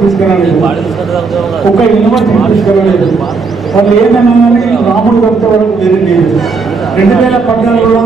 తీసుకురాలేదు ఒక యూనివర్సిటీ తీసుకురాలేదు వాళ్ళు ఏదన్నా రాముడు భక్త వరకు లేదు రెండు వేల పద్నాలుగులో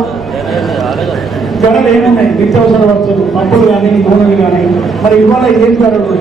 ధరలు ఏమున్నాయి? నిత్యావసర వస్తువులు పప్పులు కానీ నూనెలు కానీ. మరి ఇవాళ ఏం ధరలు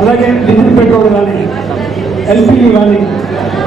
అలాగే డిజిల్ పెట్రోల్ కానీ ఎల్పిజి కానీ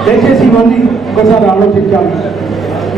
దయచేసి ఇవన్నీ ఒకసారి ఆలోచించాలి.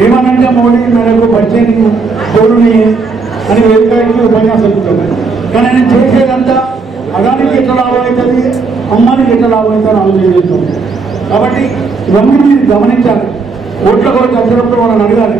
ఏమనంటే మోడీ మేరకు బడ్జెట్ తోడుని అని వ్యతిరేకి ఉపన్యాసం ఇచ్చాడు కానీ నేను చేసేదంతా అదానికి ఎట్లా లాభం అవుతుంది? అమ్మానికి ఎట్లా లాభం అవుతుందని ఆలోచించాం కాబట్టి ఇవన్నీ మీరు గమనించాలి. ఓట్ల కొరకు వచ్చినప్పుడు మనం అడగాలి.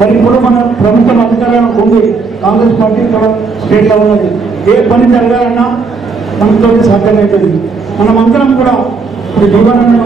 మరి ఇప్పుడు మన ప్రభుత్వం అధికారంలో ఉంది కాంగ్రెస్ పార్టీ ఇక్కడ స్టేట్లో ఉన్నది. ఏ పని జరగాలన్నా మనతో సాధ్యమవుతుంది మనమందరం కూడా ఇప్పుడు జీవనను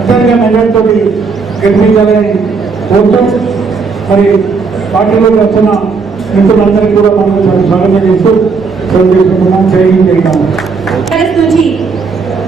అత్యధిక మెజార్టీతో గెలిపించాలని కోరుతూ మరి పార్టీలో వచ్చిన మిత్రులందరికీ కూడా మనం స్వాగతం చేస్తూ చేసుకుంటున్నాం. జై హింద్ నుంచి?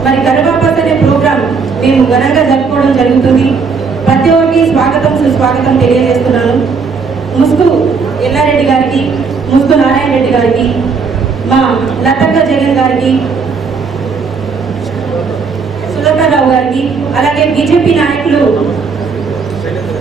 మరి గర్భాపస్ అనే ప్రోగ్రాం మేము ఘనంగా జరుపుకోవడం జరుగుతుంది. ప్రతి ఒక్కరికి స్వాగతం సుస్వాగతం తెలియజేస్తున్నాను. ముసుగు ఎల్లారెడ్డి గారికి ముసుగు నారాయణ రెడ్డి గారికి మా లతక్క జగన్ గారికి సులతారావు గారికి అలాగే బీజేపీ నాయకులు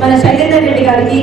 మన శైలేందర్ రెడ్డి గారికి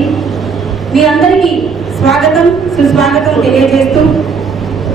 మీ అందరికీ స్వాగతం సుస్వాగతం తెలియజేస్తూ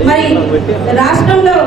మరి రాష్ట్రంలో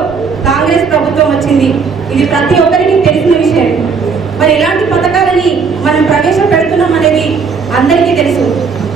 కాంగ్రెస్ ప్రభుత్వం వచ్చింది. ఇది ప్రతి ఒక్కరికి తెలిసిన విషయం. మరి ఇలాంటి పథకాలని మనం ప్రవేశపెడుతున్నాం అనేది అందరికీ తెలుసు.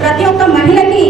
ప్రతి ఒక్క మహిళకి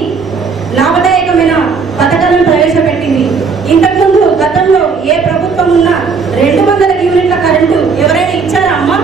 లాభదాయకమైన పథకాలను ప్రవేశపెట్టింది. ఇంతకుముందు గతంలో ఏ ప్రభుత్వం ఉన్నా రెండు వందల యూనిట్ల కరెంటు ఎవరైనా ఇచ్చారా అమ్మా?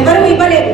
ఎవరు ఇవ్వలేదు.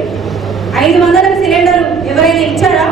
ఐదు వందల సిలిండర్ ఎవరైనా ఇచ్చారా?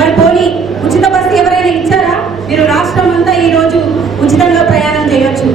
మరి పోనీ ఉచిత బస్సు ఎవరైనా ఇచ్చారా? మీరు రాష్ట్రం అంతా ఈరోజు ఉచితంగా ప్రయాణం చేయొచ్చు.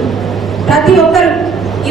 ప్రతి ఒక్కరు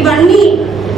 ఇవన్నీ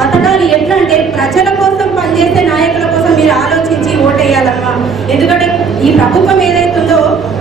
పథకాలు ఎట్లా అంటే ప్రజల కోసం పనిచేసే నాయకుల కోసం మీరు ఆలోచించి ఓటేయాలమ్మా. ఎందుకంటే ఈ ప్రభుత్వం ఏదైతుందో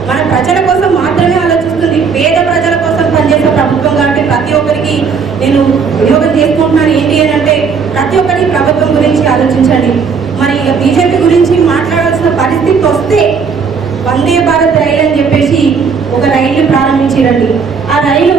మన ప్రజల కోసం మాత్రమే ఆలోచిస్తుంది. పేద ప్రజల కోసం పనిచేసే ప్రభుత్వం కాబట్టి ప్రతి ఒక్కరికి నేను వినియోగం చేసుకుంటున్నాను. ఏంటి అని అంటే ప్రతి ఒక్కరికి ప్రభుత్వం గురించి ఆలోచించండి. మరి ఇక బీజేపీ గురించి మాట్లాడాల్సిన పరిస్థితి వస్తే వందే భారత్ రైలు అని చెప్పేసి ఒక రైలు ప్రారంభించారండి. ఆ రైలు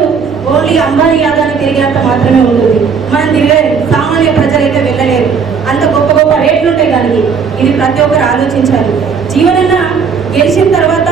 ఓన్లీ అంబానీ యాదాన్ని తిరిగేంత మాత్రమే ఉంటుంది. మనం తిరగలేదు సామాన్య ప్రజలైతే వెళ్ళలేరు. అంత గొప్ప గొప్ప రేట్లు ఉంటాయి దానికి. ఇది ప్రతి ఒక్కరు ఆలోచించాలి. జీవనన్న గెలిచిన తర్వాత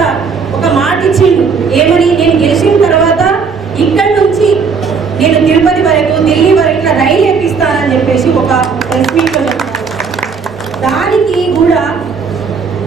ఒక మాట ఇచ్చిండు. ఏమని నేను గెలిచిన తర్వాత ఇక్కడి నుంచి నేను తిరుపతి వరకు ఢిల్లీ వరకు ఇట్లా రైలు ఎక్కిస్తానని చెప్పేసి ఒక ప్రెస్ మీట్లో దానికి కూడా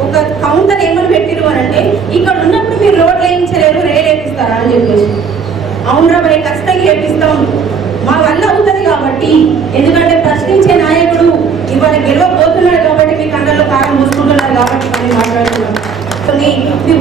ఒక కౌంటర్ ఏమని పెట్టిరు అని అంటే ఇక్కడ ఉన్నప్పుడు మీరు రోడ్లు వేయించలేరు రైలు ఎక్కిస్తారా? అని చెప్పేసి. అవునరా మరి ఖచ్చితంగా ఏపిస్తాం మా వల్ల అవుతుంది కాబట్టి ఎందుకంటే ప్రశ్నించే నాయకుడు ఇవాళ గెలవబోతున్నాడు కాబట్టి మీ కండల్లో కారం మూసుకుంటున్నారు కాబట్టి మనం మాట్లాడుతున్నాం. మీ మీ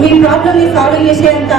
మీ ప్రాబ్లమ్ని సాల్వ్ చేసేంత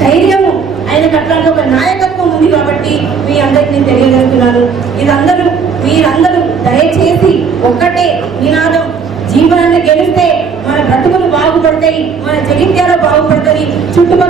ధైర్యము ఆయనకు అట్లాంటి ఒక నాయకత్వం ఉంది కాబట్టి మీ అందరికి నేను తెలియజేస్తున్నాను. ఇదందరూ మీరందరూ దయచేసి ఒక్కటే నినాదం. జీవనాన్ని గెలిస్తే మన బ్రతుకులు బాగుపడతాయి మన జగిత్యాలు బాగుపడతాయి చుట్టుపక్కల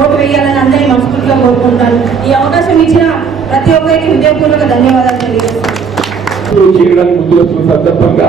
ఓటు వేయాలని అందరినీ మనస్ఫూర్తిగా కోరుకుంటాను. ఈ అవకాశం ఇచ్చిన ప్రతి ఒక్కరికి హృదయపూర్వక ధన్యవాదాలు తెలియజేస్తాను చేయడానికి ముందు వచ్చిన సందర్భంగా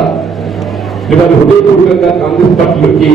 మిమ్మల్ని హృదయపూర్వకంగా కాంగ్రెస్ పార్టీలోకి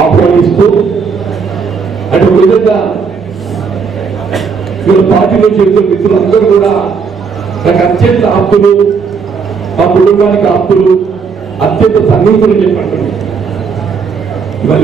ఆహ్వానిస్తూ అంటే విధంగా మీరు పార్టీలో చేసిన మిత్రులందరూ కూడా నాకు అత్యంత ఆప్తులు మా కుటుంబానికి ఆప్తులు అత్యంత సన్నిహితులు చెప్పండి. ఇవాళ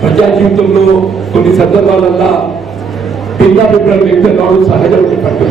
ప్రజా జీవితంలో కొన్ని సందర్భాలల్లా భిన్నాభిప్రాయం వ్యక్తం కావడం సహజమైన పట్టు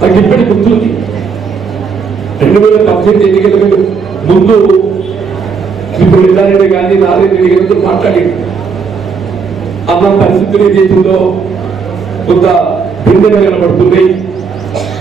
నాకు ఇప్పటికి గుర్తుంది. రెండు వేల పద్దెనిమిది ఎన్నికలకు ముందు ఇప్పుడు ఎల్లారెడ్డి గాంధీ నారాయణ రెడ్డి గారితో మాట్లాడి అమ్మ పరిస్థితులు దేశంలో కొంత భిన్నంగా కనబడుతున్నాయి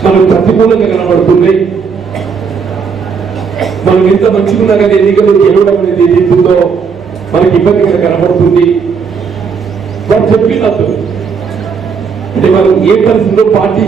మనకు ప్రతికూలంగా కనబడుతున్నాయి. మనం ఎంత మంచిగున్నా కానీ ఎన్నికలు గెలవడం అనేది దేశంలో మనకి ఇబ్బందిగా కనబడుతుంది. వారు చెప్పినట్టు. అంటే మనం ఏ పరిస్థితిలో పార్టీ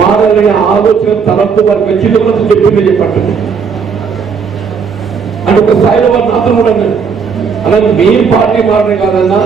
మారాలనే ఆలోచన తలంపు వారికి వచ్చింది కూడా చెప్పింది చెప్పండి అంటే ఒక స్థాయిలో వారు నాతో కూడా అలాగే మేము పార్టీ మారడం కాదన్నా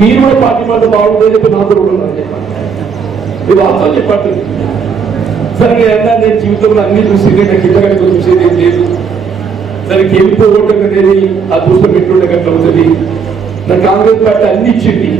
మీరు కూడా పార్టీ మాట బాగుంటుంది చెప్పి నాతో కూడా చెప్పండి ఇది వాస్తవం చెప్పండి సరే నేను నేను జీవితంలో అన్ని చూసింది నాకు ఇంతకంటే చూసేది ఏం దానికి సరే పోగొట్టం అనేది అదృష్టం ఎట్లుండగా అవుతుంది నా కాంగ్రెస్ పార్టీ అన్ని ఇచ్చింది.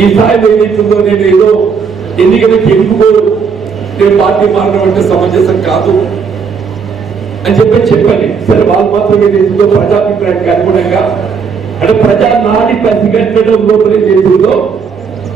ఈ స్థాయిలో ఏదైతుందో నేను ఏదో ఎన్నికలకి ఎందుకో నేను పార్టీ మారడం అంటే సమంజసం కాదు. అని చెప్పి చెప్పండి సరే వాళ్ళు మాత్రమే ఏదైతుందో ప్రజాభిప్రాయానికి అనుగుణంగా అంటే ప్రజా నాడి పసిగట్టడం లోపలే చేసిందో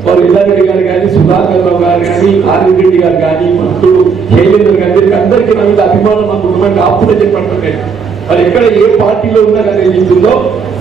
వారు ఇల్లారెడ్డి గారు కానీ సుధాకర్ రావు గారు కానీ ఆర్ఎన్ రెడ్డి గారు కానీ మంత్రులు హేలేంద్ర గారు వీరికి అందరికీ నా మీద అభిమానం మా కుటుంబానికి అప్పుడే చెప్పండి. నేను మరి ఎక్కడ ఏ పార్టీలో ఉన్నా కానీ ఏదైతుందో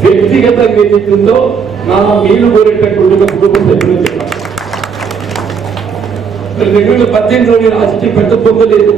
వ్యక్తిగతంగా ఏదైతుందో నా మేలు కోరేటటువంటి ఒక కుటుంబ సభ్యులు చెప్పాలి రెండు వేల పద్దెనిమిదిలో నేను ఆశించిన పెద్ద పొందలేదు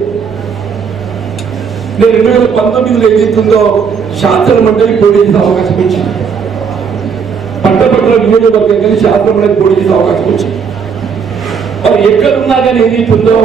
నేను రెండు వేల పంతొమ్మిదిలో ఏదైతుందో శాస్త్ర మండలి పోటీ అవకాశం ఇచ్చింది. పట్టపట్ల నియోజకవర్గం కానీ శాస్త్ర పోటీ చేసే అవకాశం వచ్చింది. వారు ఎక్కడున్నా కానీ ఏదైతుందో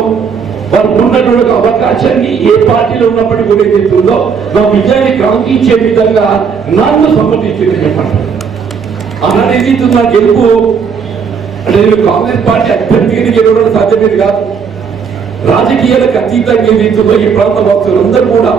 వారు ఉన్నటువంటి అవకాశాన్ని ఏ పార్టీలో ఉన్నప్పటికీ కూడా ఏదైతుందో నా విజయాన్ని కాంక్షించే విధంగా నన్ను సమర్థించింది చెప్పండి ఆనాడు ఏదైతుందో నా గెలుపు నేను కాంగ్రెస్ పార్టీ అభ్యర్థిని గెలవడం సాధ్యమేది కాదు. రాజకీయాలకు అతీతంగా ఏదైతుందో ఈ ప్రాంత భక్తులందరూ కూడా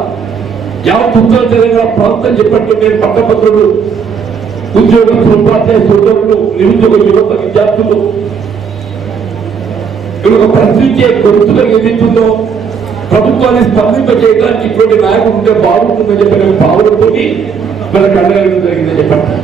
యావత్ ఉత్తర తెలంగాణ ప్రాంతం చెప్పట్టు నేను పట్టభద్రులు ఉద్యోగస్తులు ఉపాధ్యాయ సోదరులు నిరుద్యోగ యువత విద్యార్థులు. ఇక్కడ ఒక ప్రశ్నించే గొంతుగా ఏదైతుందో ప్రభుత్వాన్ని స్పందింపజేయడానికి ఇటువంటి నాయకుడు ఉంటే బాగుంటుందని చెప్పి నేను భావనతో మన కండగడం జరిగిందని చెప్పండి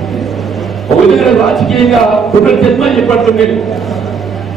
ఒక విధంగా రాజకీయంగా పునర్జన్మ చెప్పట్టు నేను.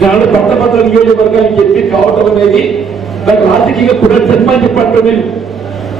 దాని పట్టభద్ర నియోజకవర్గానికి చెప్పి కావటం అనేది నాకు రాజకీయంగా పునర్జన్మ అని చెప్పట్టు నేను.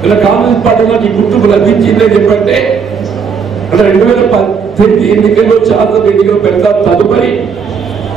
ఇలా కాంగ్రెస్ పార్టీలో ఈ గుర్తింపు లభించిందని చెప్పంటే అంటే రెండు వేల పద్దెనిమిది ఎన్నికల్లో శాసన ఎన్నికలు పెడతారు. తదుపరి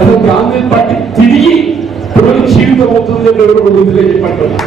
అసలు కాంగ్రెస్ పార్టీ తిరిగి పునరుజ్జీవితం అవుతుంది గుర్తులే చెప్పంటున్నా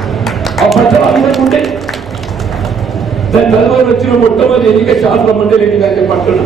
ఆ పట్టణ అనుకుంటే దాని తదుపరి వచ్చిన మొట్టమొదటి ఎన్నిక శాసన మండలి ఎన్నిక చెప్పంటున్నా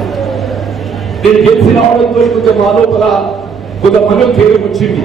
నేను గెలిచి రావడంతో కొంచెం మా లోపల కొంతమంది మనం తేలిక వచ్చింది.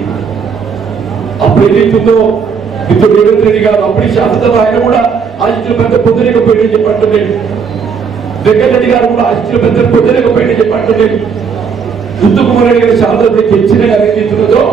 అప్పుడు ఏదైతుందో ఇప్పుడు రేవంత్ రెడ్డి గారు అప్పుడు శాసనసభ ఆయన కూడా ఆశించిన పెద్ద పొందలేకపోయిందని చెప్పట్టు వెంకటరెడ్డి గారు కూడా ఆశించిన పెద్ద పొందలేకపోయిందని చెప్పట్టు నేను ఉత్తకుమార్ రెడ్డి గారు శాసనసభ తెచ్చిన గారు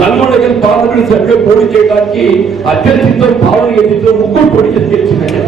నల్గొండ గారి పార్లమెంట్ సభ్యులు పోటీ చేయడానికి అభ్యర్థితో భావన ఏదైతుందో ముగ్గురు పోటీ చేసి గెలిచిందని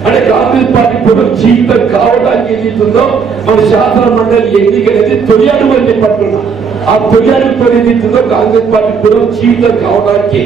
అంటే కాంగ్రెస్ పార్టీ పునర్జీవితం కావడానికి ఏదైతుందో మన శాసన మండలి ఎన్నిక అనేది తొలి అడుగు అని చెప్పట్టున్నా ఆ తొలి అడుగుతో ఏదైతుందో కాంగ్రెస్ పార్టీ పునర్జీవితం కావడానికి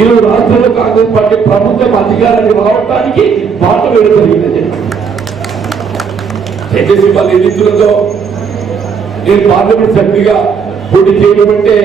ఈరోజు రాష్ట్రంలో కాంగ్రెస్ పార్టీ ప్రభుత్వం అధికారాన్ని రావడానికి బాట వేయడం జరిగిందని చెప్పి వాళ్ళ వాళ్ళు నేను పార్లమెంట్ సభ్యుడిగా పోటీ చేయడం అంటే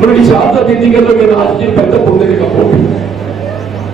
మనకి శాసన ఎన్నికల్లో నేను ఆశించిన పెద్ద పొందలేకపోతే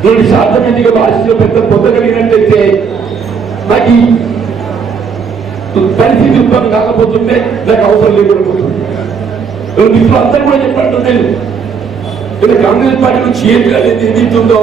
నేను శాతం ఎన్నికల్లో ఆశించిన పెద్ద పొందగలిగినట్లయితే నాకు పరిస్థితి ఉత్పన్నం కాకపోతుంటే నాకు అవసరం లేకపోతుంది. పోతుంది మిత్రులు అందరూ కూడా చెప్పండి నేను. నేను కాంగ్రెస్ పార్టీలో చేతి అనేది ఏదైతుందో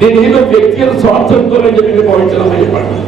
నేను ఏదో వ్యక్తిగత స్వార్థంతో నేను చెప్పి నేను భావించాలని చెప్పండి.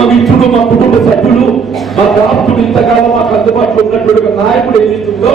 మా మిత్రులు మా కుటుంబ సభ్యులు మా దాస్తులు ఇంతకాలం మాకు అందుబాటులో ఉన్నటువంటి ఒక నాయకుడు ఏదైతుందో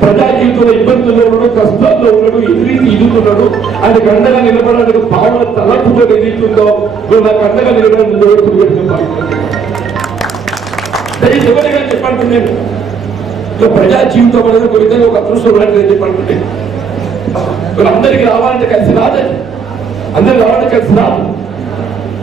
ప్రజా జీవితంలో ఇబ్బందుల్లో ఉన్నాడు కష్టాల్లో ఉన్నాడు ఎదురీతి ఇదుకున్నాడు ఆయన గండగా నిలబడడానికి భావన తలపుతో ఏదైతుందో నువ్వు నాకు అండగా నిలబడని దేవుడు ఎవరిగా చెప్పండి నేను. ప్రజా జీవితం అనేది ఒక విధంగా ఒక అదృష్టం లాంటిది చెప్పండి. అందరికీ అందరికి రావాలంటే కలిసి రాదండి. అందరికి రావాలంటే కలిసి రాదు.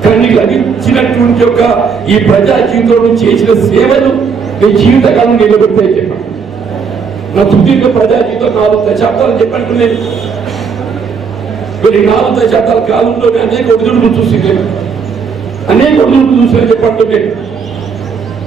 కానీ నీకు లభించినటువంటి యొక్క ఈ ప్రజా జీవితంలో చేసిన సేవలు నీ జీవితకాలం నిలబెడతాయి చెప్పాను నా సుదీర్ఘ ప్రజా జీవితం నాలుగు దశాబ్దాలు చెప్పండి నేను మరి నాలుగు దశాబ్దాల కాలంలో అనేక ఒడిదుడుకులు చూసింది. అనేక ఒడిదుడుకులు చూసిన చెప్పండి నేను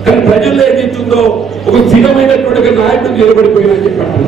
కానీ ప్రజల్లో ఏదైతుందో ఒక స్థిరమైనటువంటి ఒక నాయకుడు నిలబడిపోయినా చెప్పండి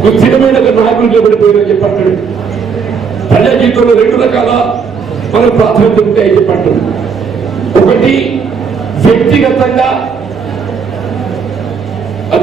ఒక స్థిరమైన ఒక నాయకుడు నిలబడిపోయినా చెప్పండి ప్రజా జీవితంలో రెండు రకాల మనం ప్రాధాన్యత ఉంటాయి చెప్పండి ఒకటి వ్యక్తిగతంగా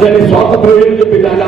దాని స్వార్థ ప్రయోజనం చెప్పేదాకా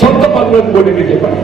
సొంత పనులను కూడా చెప్పండి.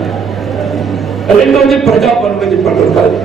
రెండోది ప్రజా పనులు చెప్పండి కాదు.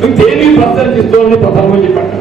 నువ్వు దేని ప్రదర్శిస్తావని ప్రధానమని చెప్పండి.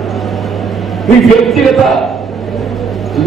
నీ వ్యక్తిగత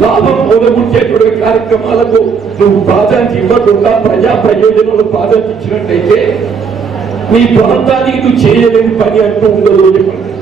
లాభం మూలముచ్చేటువంటి కార్యక్రమాలకు నువ్వు ప్రాధాన్యత ఇవ్వకుండా ప్రజా ప్రయోజనాలు ప్రాధాన్యత ఇచ్చినట్టయితే మీ ప్రాంతానికి నువ్వు చేయలేని పని అంటూ ఉండదు అని చెప్పండి.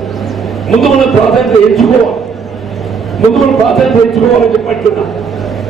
ముందు మన ప్రాధాన్యత ఎంచుకోవాలి ముందు మన ప్రాధాన్యత ఎంచుకోవాలని చెప్పంటున్నా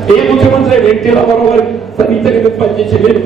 ఏ ముఖ్యమంత్రి ఎన్టీ రామారావు గారికి సన్నిహితంగా పనిచేసి నేను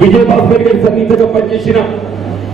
విజయభాస్కర్ గారి సన్నిహితంగా పనిచేసిన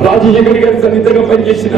రాజశేఖర్ గారి సన్నిహితంగా పనిచేసిన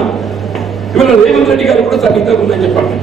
ఇవాళ రేవంత్ రెడ్డి గారు కూడా సన్నిహితంగా ఉందని చెప్పండి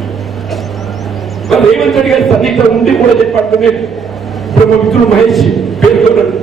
రేవంత్ రెడ్డి గారి సన్నిహితం ఉండి కూడా చెప్పండి నేను ఇప్పుడు మా మిత్రుడు మహేష్ పేర్కొన్నాడు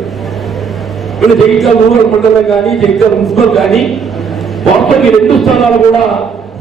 ఇక్కడ జగిత్యాల రూరల్ మండలం కానీ జగిత్యాల మున్సిపల్ కానీ వాటిలో ఈ రెండు స్థానాలు కూడా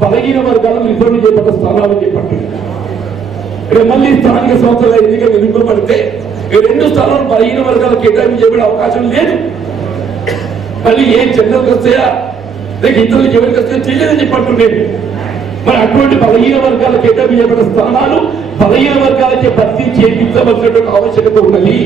బలహీన వర్గాలను రిజర్వ్ చేయబడ్డ స్థానాలు చెప్పండి. ఇక్కడ మళ్ళీ స్థానిక సంస్థల ఎన్నికలు ఎన్నుకోబడితే ఈ రెండు స్థానాలు బలహీన వర్గాలకు కేటాయింపు అవకాశం లేదు. మళ్ళీ ఏ జనరల్కి వస్తాయా లేక ఇతరులకు ఎవరికి వస్తాయో తెలియదని చెప్పంటున్నాను మరి అటువంటి బలహీన వర్గాలకు కేటాయింపు చేయబడిన స్థానాలు బలహీన వర్గాలకే భర్తీ చేయించవలసినటువంటి ఆవశ్యకత ఉన్నది.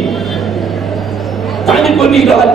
కొన్ని రా-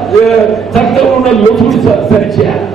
చట్టంలో ఉన్న లోతులు సరిచేయాలి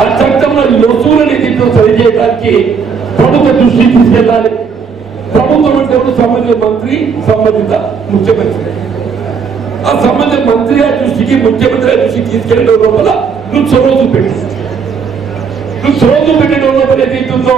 ఆ చట్టంలో లోతులను దీంట్లో సరిచేయడానికి ప్రభుత్వ దృష్టి తీసుకెళ్ళాలి. ప్రభుత్వం అంటే సంబంధిత మంత్రి సంబంధిత ముఖ్యమంత్రి. ఆ సంబంధిత మంత్రి ఆ దృష్టికి ముఖ్యమంత్రి ఆ దృష్టికి తీసుకెళ్ళడం లోపల నువ్వు చొరవ పెట్టి నువ్వు చొరవ పెట్టడం లోపల ఏదైతుందో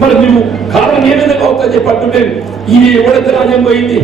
మరి నువ్వు కారణం ఏ విధంగా అవుతా చెప్పంటుంటే ఇది ఎవరైతే రాజ్యం పోయింది?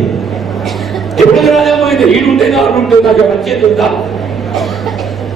ఎప్పుడు రాజ్యం పోయింది. ఈడు ఉంటే ఆడు ఉంటే నాకు వచ్చేది ఉందా?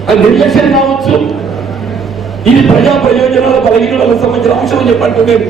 అది నిర్లక్ష్యం కావచ్చు. ఇది ప్రజా ప్రయోజనాల బలహీనలకు సంబంధించిన అంశం అని చెప్పంటున్నాను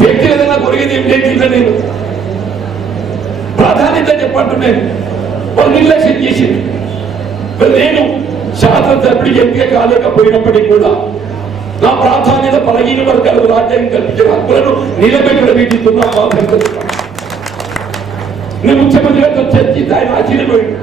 వ్యక్తిగతంగా కొరిగేది ఏం లేదు నేను. ప్రాధాన్యత చెప్పంటున్నాను వాళ్ళు నిర్లక్ష్యం చేసింది. నేను శాసనసభ్యుడికి ఎంపిక కాలేకపోయినప్పటికీ కూడా నా ప్రాధాన్యత బలహీన వర్గాలకు రాజ్యాంగం కల్పించిన హక్కులను నిలబెట్టడం వీటిస్తున్నా బాధ్యత నేను ముఖ్యమంత్రి గారితో చర్చించి ఆయన ఆశ్చర్యపోయాడు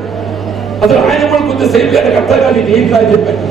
అసలు ఆయన కూడా కొంతసేపు గారికి అర్థం కాదు ఇది ఏంటి అని చెప్పాను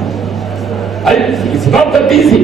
ఇట్స్ నాట్ దట్ ఈజీ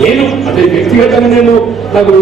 నేను అంటే వ్యక్తిగతంగా నేను నాకు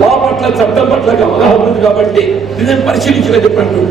లా పట్ల చట్టం పట్ల అవగాహన ఉంది కాబట్టి నేను పరిశీలించిన చెప్పాను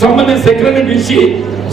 సంబంధిత సెక్రటరీ పిలిచి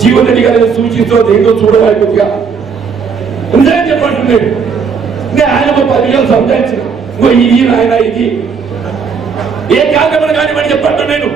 జీవన్ రెడ్డి గారిని సూచిస్తూ అది ఏంటో చూడాలి కొద్దిగా నిజంగా చెప్పండి నేను. నేను ఆయన ఒక పది వేలు సంపాదించిన ఇది ఆయన ఇది. ఏ కార్యక్రమం కానివ్వండి చెప్పండి నేను.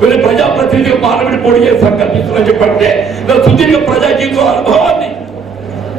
వీళ్ళు ప్రజాప్రతినిధిగా పార్లమెంట్ పోటీ చేసి సంకల్పిస్తున్నా చెప్పంటే నా సుదీర్ఘ ప్రజా జీవితం అనుభవాన్ని.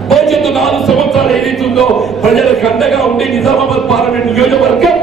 భవిష్యత్తు నాలుగు సంవత్సరాలు ఏదైతుందో ప్రజలకు అండగా ఉండే నిజామాబాద్ పార్లమెంట్ నియోజకవర్గం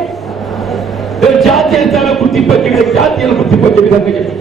నేను జాతీయ స్థాయిలో గుర్తింపచ్చిన జాతీయ గుర్తింపొచ్చే విధంగా చెప్పి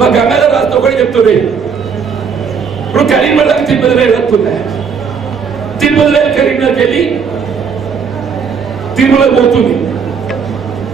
మా గంగాధర రాష్ట్రం ఒకటి చెప్తుంది. ఇప్పుడు కరీంనగర్ తిరుపతి రైలు వస్తుందా. తిరుపతి రైలు కరీంనగర్కి వెళ్ళి తిరుమల పోతుంది.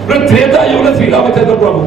ఇప్పుడు త్రేతాయుగంలో శ్రీరామచంద్ర ప్రభు.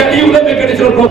కలియుగంలో వెంకటేశ్వర ప్రభు.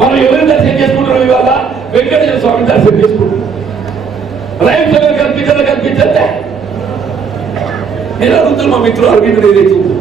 మనం ఎవరిని దర్శనం చేసుకుంటున్నాం ఇవాళ? వెంకటేశ్వర స్వామిని దర్శనం చేసుకుంటున్నాం. రైతు సంఘం కల్పించాలి కల్పించద్దా నేను అడుగుతున్నా మా మిత్రులు అరవింద్ ఏదైతే ఉందో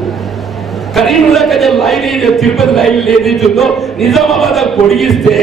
కరీంనగర్ కదా లైన్ ఏది తిరుపతి లైన్ ఏదైతుందో నిజామాబాద్ పొడిగిస్తే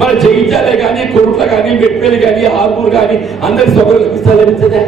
మన జయించాలే కానీ కొరుట్ల కానీ మెట్పల్లి కానీ ఆర్మూర్ కానీ అందరి సభలు లభిస్తా లభించదే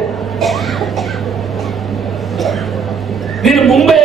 నేను ముంబై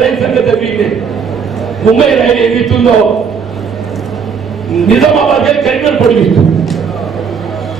రైలు సంగతి తప్పింది ముంబై రైలు ఏదైతుందో నిజామాబాద్ గారి కరీంనగర్ పొడిగిస్తుంది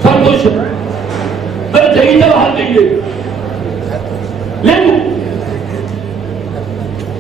సంతోషం. మరి జగిత్యాల లేదు. లేదు.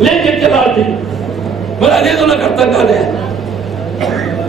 లేదు మరి అదేదో నాకు అర్థం కాదే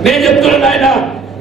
నేను చెప్తున్నాను ఆయన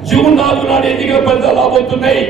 జూన్ నాలుగు నాడు ఎన్నికల ఫలితాలు రాబోతున్నాయి.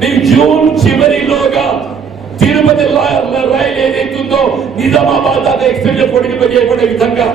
నేను జూన్ చివరిలోగా తిరుపతి లా- రైలు ఏదైతుందో నిజామాబాద్ దాకా ఎక్స్ప్రెస్ పొడిగిపజేయబడే విధంగా.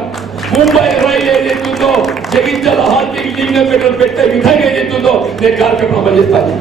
ముంబై రైలు ఏదైతుందో జగించాల హార్దిక్ లింగం పెట్టలు పెట్టే విధంగా ఏదైతుందో నేను కార్యక్రమం అమలు చేస్తాను.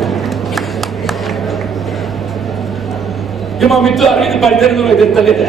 మా మిత్రులు అరవింద్ పరిచయం ఎత్తలేదా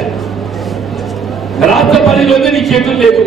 రాష్ట్ర పరిధిలోనే నీ చేతులు లేదు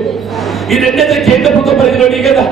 ఈ రెండైతే కేంద్ర ప్రభుత్వ పరిధిలోనే కదా.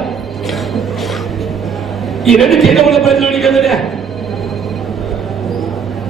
ఈ రెండు కేంద్ర ప్రభుత్వ పరిధిలోనే కదా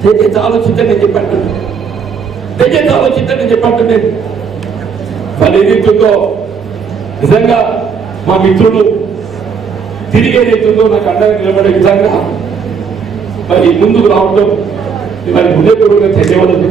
దయచేసి ఆలోచించండి చెప్పండి. దయచేసి ఆలోచించండి చెప్పండి. నేను మరి నిజంగా మా మిత్రులు తిరిగే రీతితో నాకు అండగా నిలబడే విధంగా మరి ముందుకు రావడం మరి హృదయపూర్వకంగా ధన్యవాదాలు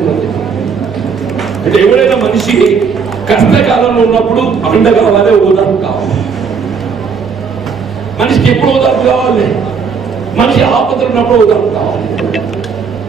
అంటే ఎవరైనా మనిషి కష్టకాలంలో ఉన్నప్పుడు అండ కావాలి ఓదార్పు కావాలి. మనిషికి ఎప్పుడు ఓదార్పు కావాలి? మనిషి ఆపదలు ఉన్నప్పుడు ఓదార్పు కావాలి.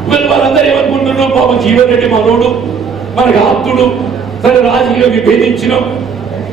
మరి వాళ్ళందరూ ఏమనుకుంటున్నాం? పాపం జీవన్ రెడ్డి మనోడు మనకు ఆప్తుడు సరే రాజకీయ విభేదించినాం.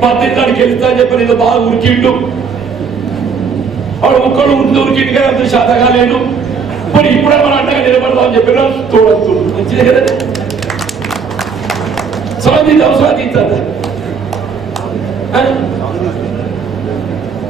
పద్దెనిమిది గెలుస్తా అని చెప్పి ఏదో బాగా ఉరికిండు. వాడు ఒక్కడు ఉంటుంది ఉరికిండు కానీ అంత శాతగా లేదు మరి ఇప్పుడే మన అండగా నిలబడదాం అని చెప్పిన చూడొచ్చు మంచిదే కదా? స్వాధీనం స్వాధీస్తారు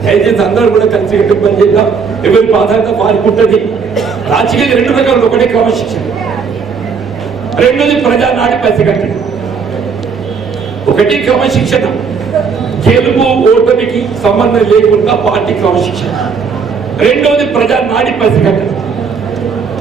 దయచేసి అందరూ కూడా కలిసి పని చేద్దాం. ఎవరి ప్రాధాన్యత పాల్గొంటుంది రాజకీయ రెండు రకాలు ఒకటి క్రమశిక్షణ. రెండోది ప్రజా నాడి పసిగట్టడం ఒకటి క్రమశిక్షణ. గెలుపు ఓటమికి సంబంధం లేకుండా పార్టీ క్రమశిక్షణ. రెండోది ప్రజా నాడి పసిగట్టడం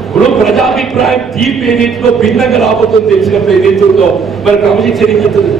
ఇప్పుడు ప్రజాభిప్రాయం తీర్పు ఏదైతుందో భిన్నంగా రాబోతుంది తెలిసినప్పుడు ఏదైతుందో మరి క్రమశిక్షణ ఏం చెప్తుంది?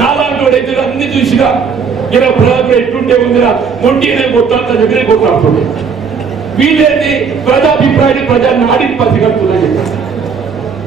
నాలాంటి వాడైతే అన్ని చూసినా ఇలా ప్రజలు ఎట్టుంటే ఉందిరా మొండినే కొట్టాలి దగ్గరే కొట్టాడుతుంది వీళ్ళేది? ప్రజాభిప్రాయాన్ని ప్రజా నాడిని పసిగడుతున్నా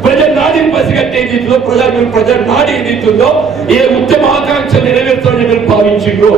ప్రజా నాడిని పసిగట్టే ఏదైతుందో ప్రజా ప్రజా నాడి ఏదైతుందో ఏ ఉద్యమ ఆకాంక్ష నెరవేర్చాలని మీరు భావించిండ్రో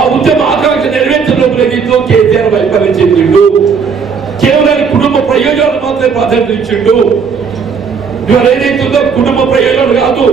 ఆ ఉద్యమ ఆకాంక్ష నెరవేర్చడంలో ఏదైతుందో కేసీఆర్ వైఫల్యం చెందిండు కేవలం కుటుంబ ప్రయోజనాలు మాత్రమే ప్రాధాన్యత ఇచ్చిండు ఇవాళ ఏదైతుందో కుటుంబ ప్రయోజనాలు కాదు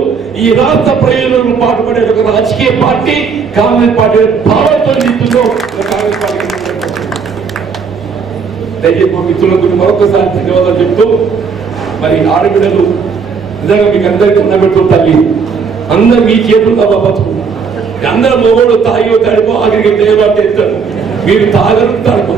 ఈ రాష్ట్ర ప్రయోజనాలు పాటుపడే ఒక రాజకీయ పార్టీ కాంగ్రెస్ పార్టీ భావంతో నింటుందో కాంగ్రెస్ పార్టీ. దయచేసి మా మిత్రులకు మరొకసారి ధన్యవాదాలు చెప్తూ మరి ఆడబిడ్డలు నిజంగా మీకు అందరికీ ఉన్నబెట్టు తల్లి. అందరు మీ చేతులు తప్ప బతుకు అందరు మొగోడు తాగి తడిపో ఆఖరికి దేవాలు చేస్తారు మీరు తాగరు తడప.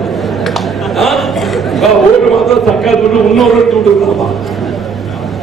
ఓటు మాత్రం చక్కగా చూడు ఉన్న ఊరు చూడున్నామా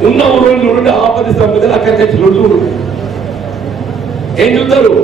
ఉన్న ఊరు చూడండి ఆపది సంపదలు అక్కడికి చూడు ఏం చూస్తారు?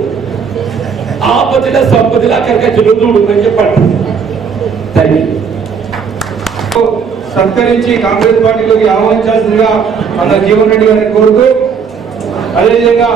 ఆపదిల సంపదలు అక్కడికి చూడు అని చెప్పండి. థ్యాంక్ యూ సత్కరించి కాంగ్రెస్ పార్టీలోకి ఆహ్వానించాల్సిందిగా అన్న జీవన్ రెడ్డి గారిని కోరుతూ అదేవిధంగా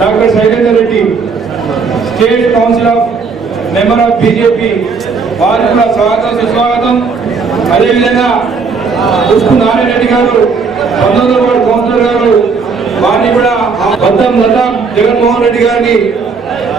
doctor Shailender Reddy state council of member of BJP వారి కూడా స్వాగతం సుస్వాగతం. అదేవిధంగా ఉస్కు నారాయణ రెడ్డి గారు పంతొమ్మిది వార్డు కౌన్సిలర్ గారు వారిని కూడా బద్దం లతా జగన్మోహన్ రెడ్డి గారిని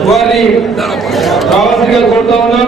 వారిని రావాల్సిందిగా కోరుతా ఉన్నాం.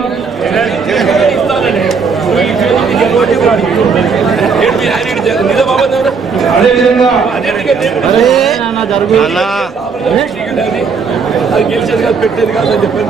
అదేవిధంగా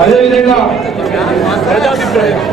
అదేవిధంగా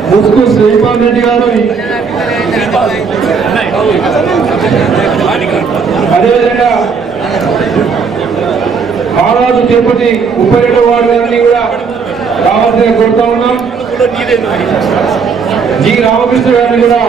ముసుగు శ్రీపాల్ రెడ్డి గారు అదేవిధంగా మహారాజు తిరుపతి ముప్పై రెండో వార్డు గారిని కూడా రావాల్సిందిగా కోరుతా ఉన్నాం. జి రామకృష్ణ గారిని కూడా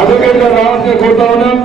అడ్వకేట్ గారు రావాల్సిందిగా కోరుతా ఉన్నాం.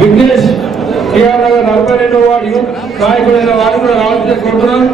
విఘ్నేష్ టిఆర్ నగర్ నలభై రెండో వార్డు నాయకుడైన వారిని కూడా రావాల్సిందిగా కోరుతున్నాం.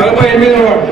నలభై ఎనిమిదో వార్డు.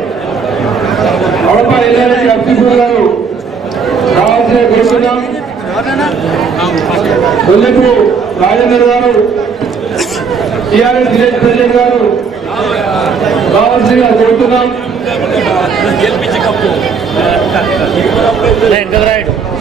అవడప ఎల్లారెడ్డి అబ్దుల్ గారు రావాల్సిందిగా కోరుతున్నాం. కొల్లెపు రాజేందర్ గారు టిఆర్ఎస్ విలేజ్ ప్రెసిడెంట్ గారు రావాల్సిందిగా కోరుతున్నాం.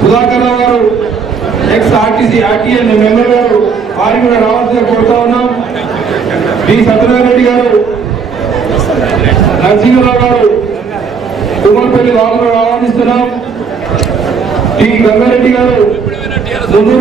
సుధాకర్ రావు గారు ఎక్స్ ఆర్టీసీ ఆర్టీఎన్ మెంబర్ గారు వారిని కూడా రావాల్సిందిగా కోరుతా ఉన్నాం. డి సత్యనారాయణ రెడ్డి గారు నరసింహరావు గారు తుమ్మలపల్లి వాళ్ళు ఆహ్వానిస్తున్నాం. టి. గంగారెడ్డి గారు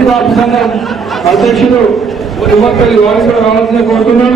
కాపు సంఘం అధ్యక్షుడు తుమ్మలపల్లి వారిని కూడా రావాల్సిందిగా కోరుతున్నాం.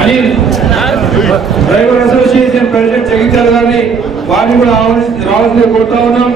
అనిల్ డ్రైవర్ అసోసియేషన్ ప్రెసిడెంట్ జగించాల గారిని వారిని కూడా ఆహ్వాని- కోరుతా ఉన్నాం.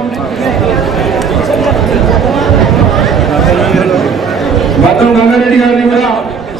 భద్రం గంగారెడ్డి గారిని కూడా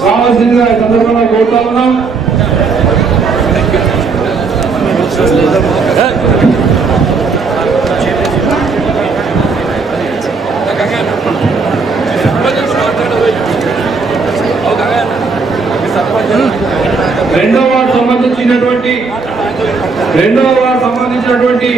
రావాల్సిందిగా ఈ సందర్భంగా కోరుతా ఉన్నాం రెండో వార్డు సంబంధించినటువంటి రెండవ వార్డు సంబంధించినటువంటి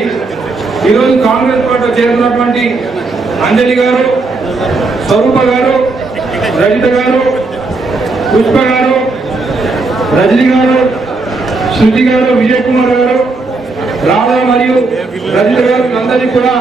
ఈరోజు కాంగ్రెస్ పార్టీ చేరుతున్నటువంటి అంజలి గారు స్వరూప గారు రజిత గారు పుష్ప గారు రజని గారు శృతి గారు విజయ్ కుమార్ గారు రాధా మరియు రజిత గారు అందరినీ కూడా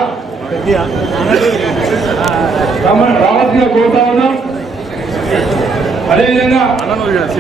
రమ్మని రావాల్సిందిగా కోరుతా ఉన్నాం. అదేవిధంగా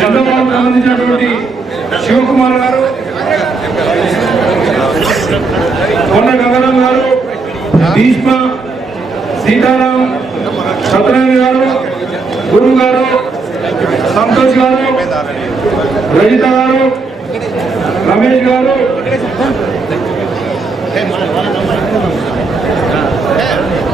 రెండవ సంబంధించినటువంటి శివకుమార్ గారు కొండ గంగరం గారు భీష్మ సీతారాం సత్యనారాయణ గారు గురువు గారు సంతోష్ గారు రజిత గారు రమేష్ గారు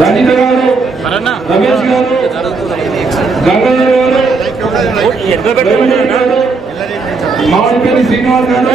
రంజిత గారు రమేష్ గారు గంగాధర్ గారు మామిడిపల్లి శ్రీనివాస్ గారు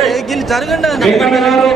వెంకన్న గారు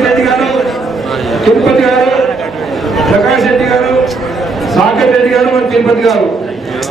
రెడ్డి గారు తిరుపతి గారు ప్రకాష్ రెడ్డి గారు సాకేత్ రెడ్డి గారు మరి తిరుపతి గారు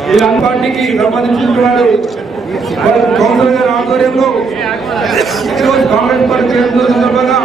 వీళ్ళందరి పార్టీకి సంబంధించినటువంటి వారి కౌన్సిలర్ గారి ఆధ్వర్యంలో ఈరోజు కాంగ్రెస్ పార్టీ సందర్భంగా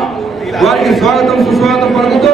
వారికి స్వాగతం సుస్వాగతం పలుకుతూ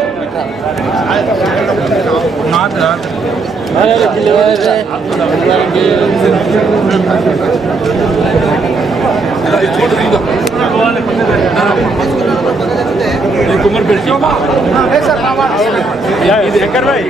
ఇది శంకర్ భాయ్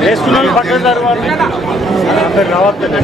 వేసుకున్నాను పక్కన సార్ వాళ్ళు అక్కడ రావట్లేదు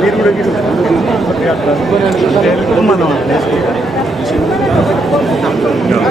మీరు కూడా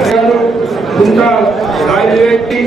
గారు కుంట రాయి వ్యక్తి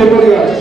గారు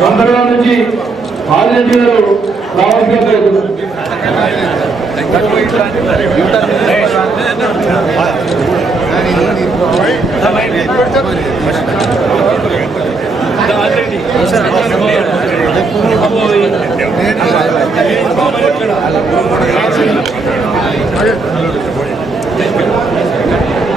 వందల నుంచి ఆదిరెడ్డి గారు రావాల్సిన టీఆర్ఎస్ నుండి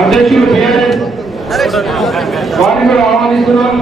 అధ్యక్షుడు వారిని కూడా ఆహ్వానిస్తున్నాం.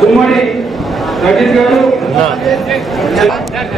గుమ్మడి రజీష్ గారు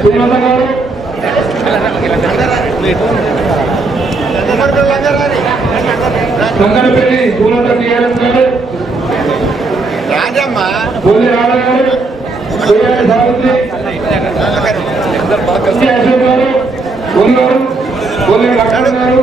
సుమలత గారు సంగనపల్లి పూలంత టీఆర్ఎస్ గారు బోలి రాధా గారు సూర్యాడి సావిత్రి. అశోక్ గారు గారు బోలి లక్ష్మణ్ గారు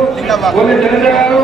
బోలి జనజ గారు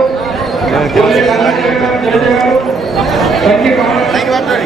బోలి కర్ణాటక గారు జనజ గారు. సంఖ్య గౌతమ్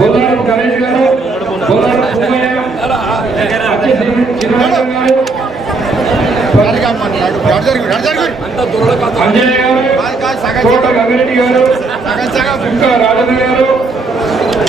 బోధారం గణేష్ గారు బోధారం గారు అంజయ్య గారు కోట గంగిరెడ్డి గారు ఇంకా గారు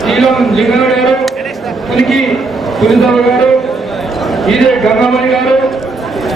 శీలం గారు గారు ఈదే గంగమణి గారు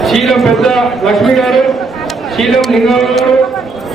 శీలం పెద్ద లక్ష్మి గారు శీలం లింగారావు గారు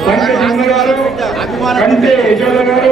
సంఖ్య గారు కంటే యశోద గారు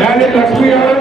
రాణి లక్ష్మి గారు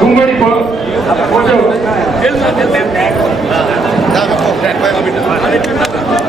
గుమ్మడి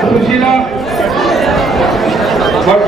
సుశీల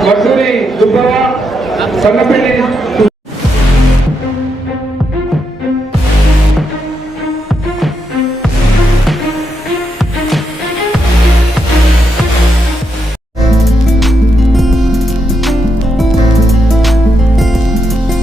వడ్డూరి దుబ్బవ సన్నపల్లి